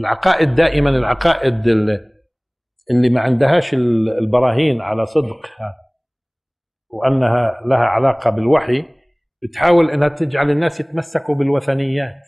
العقائد دائما العقائد اللي ما عندهاش البراهين على صدقها وأنها لها علاقة بالوحي بتحاول إنها تجعل الناس يتمسكوا بالوثنيات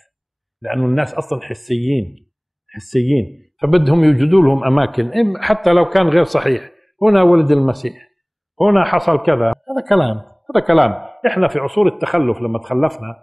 لأنه الناس أصلا حسيين حسيين فبدهم يوجدوا لهم أماكن. حتى لو كان غير صحيح هنا ولد المسيح هنا حصل كذا. هذا كلام هذا كلام. إحنا في عصور التخلف لما تخلفنا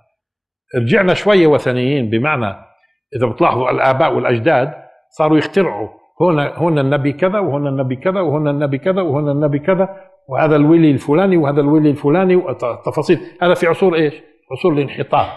رجعنا شوية وثنيين بمعنى إذا بتلاحظوا الآباء والأجداد صاروا يخترعوا هنا هنا النبي كذا وهنا النبي كذا وهنا النبي كذا وهنا النبي كذا وهذا الولي الفلاني وهذا الولي الفلاني وتفاصيل. هذا في عصور إيش؟ عصور الانحطاط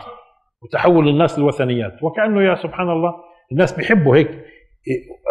وتحول الناس للوثنيات وكأنه يا سبحان الله الناس بيحبوا هيك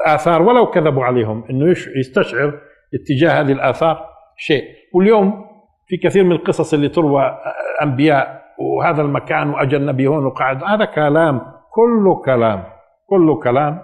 آثار ولو كذبوا عليهم إنه يستشعر اتجاه هذه الآثار شيء. واليوم في كثير من القصص اللي تروى أنبياء وهذا المكان واجى النبي هون وقعد هذا كلام كله كلام كله كلام.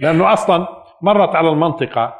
لأنه أصلا مرت على المنطقة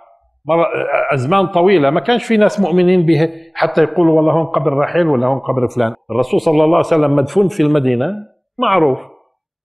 مر أزمان طويلة ما كانش في ناس مؤمنين به حتى يقولوا والله هون قبر رحيل ولا هون قبر فلان. الرسول صلى الله عليه وسلم مدفون في المدينة معروف.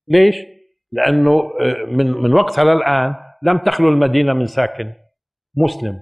ليش؟ لأنه آه، من من وقتها للآن لم تخلو المدينة من ساكن. مسلم.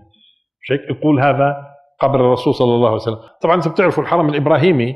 هيك يقول هذا قبر الرسول صلى الله عليه وسلم. طبعا أنتم بتعرفوا الحرم الإبراهيمي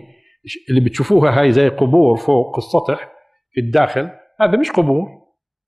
اللي بتشوفوها هاي زي قبور فوق السطح في الداخل. هذا مش قبور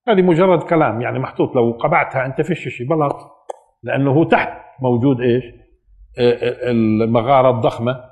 هذه مجرد كلام يعني محطوط لو قبعتها أنت فيش شيء بلط لأنه هو تحت موجود إيش؟ المغارة الضخمة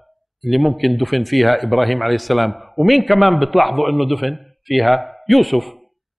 اللي ممكن دفن فيها إبراهيم عليه السلام. ومين كمان بتلاحظوا إنه دفن فيها؟ يوسف.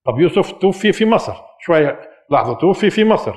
طب يوسف توفي في مصر شوية لحظة توفي في مصر.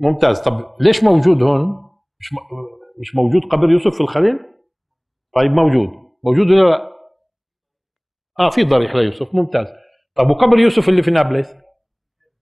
ممتاز. طب ليش موجود هون؟ مش مش موجود قبر يوسف في الخليل؟ طيب موجود. موجود ولا لا؟ آه في ضريح ليوسف. ممتاز. طب وقبر يوسف اللي في نابلس؟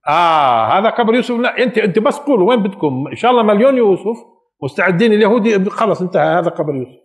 آه هذا قبر يوسف. لا أنت أنت بس قولوا وين بدكم؟ إن شاء الله مليون يوسف مستعدين اليهودي. خلص انتهى هذا قبر يوسف.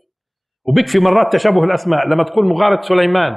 وبكفي مرات تشابه الأسماء. لما تقول مغارة سليمان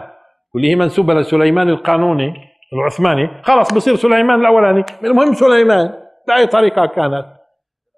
واللي هي منسوبة لسليمان القانوني العثماني خلاص بصير سليمان الأولاني. المهم سليمان بأي طريقة كانت؟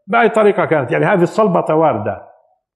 بأي طريقة كانت؟ يعني هذه الصلبة وارده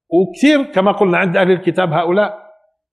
وكثير كما قلنا عند أهل الكتاب هؤلاء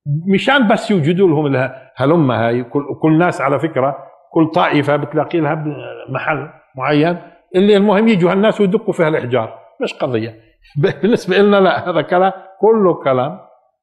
مشان بس يوجدوا لهم هلمة هاي. كل, كل ناس على فكرة كل طائفة بتلاقي لها محل معين. اللي المهم يجوا هالناس ويدقوا فيها الإحجار. مش قضية. بالنسبة لنا لا هذا كلام كله كلام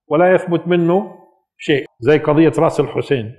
ولا يثبت منه شيء. زي قضية رأس الحسين.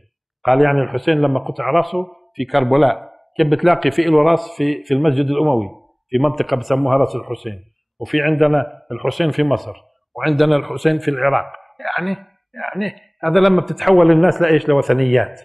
قال يعني الحسين لما قطع رأسه في كربلاء. كيف بتلاقي في له رأس في في المسجد الأموي؟ في منطقة بسموها رأس الحسين. وفي عندنا الحسين في مصر وعندنا الحسين في العراق. يعني يعني هذا لما بتتحول الناس لإيش؟ لوثنيات.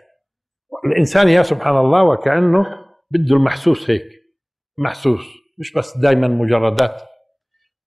الإنسان يا سبحان الله وكأنه بده المحسوس هيك محسوس مش بس دائما مجردات.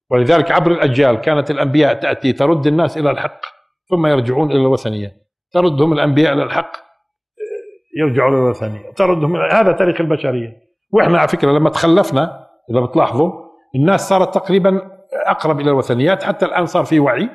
ولذلك عبر الأجيال كانت الأنبياء تأتي ترد الناس إلى الحق ثم يرجعون إلى الوثنية. تردهم الأنبياء إلى الحق يرجعوا للوثنيه تردهم هذا تاريخ البشرية. وإحنا على فكرة لما تخلفنا إذا بتلاحظوا الناس صارت تقريبا أقرب إلى الوثنيات حتى الآن صار في وعي.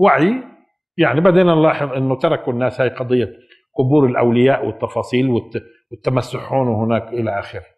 وعي يعني بدينا نلاحظ إنه تركوا الناس هاي قضية قبور الأولياء والتفاصيل والتمسح هون وهناك إلى آخره.